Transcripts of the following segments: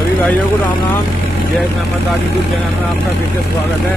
सभी भाइयों को राम राम जय मोहम्मद आदिपुर चैनल में आपका फिर से स्वागत है।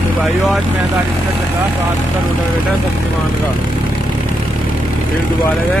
तो भाइयों, आज पैंतालीस का चला सात का रोटावेटर शक्तिमान का फिर दोबारा है।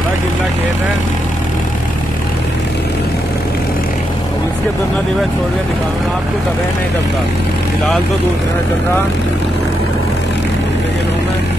बड़ा गिल्ला खेत है। इसके दोनों दिवस छोड़ के दिखाऊँगा आपको, दबे नहीं दबता। फ़िलहाल तो दूसरा चल रहा दूसरे के रूम में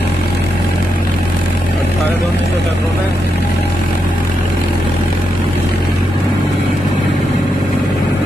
अठारह दो सौ सत्रह है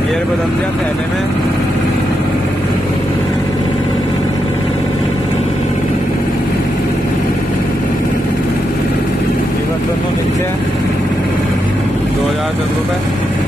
गियर बदल दिया पहले में दोनों नीचे दो हज़ार दस रुपये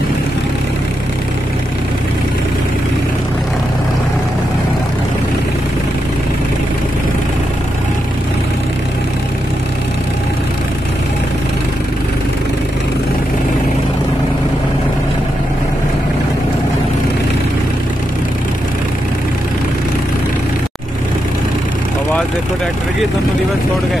आवाज़ देखो ट्रैक्टर की दोनों दिवस छोड़ गए।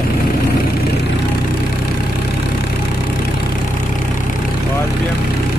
आवाज़ भी हम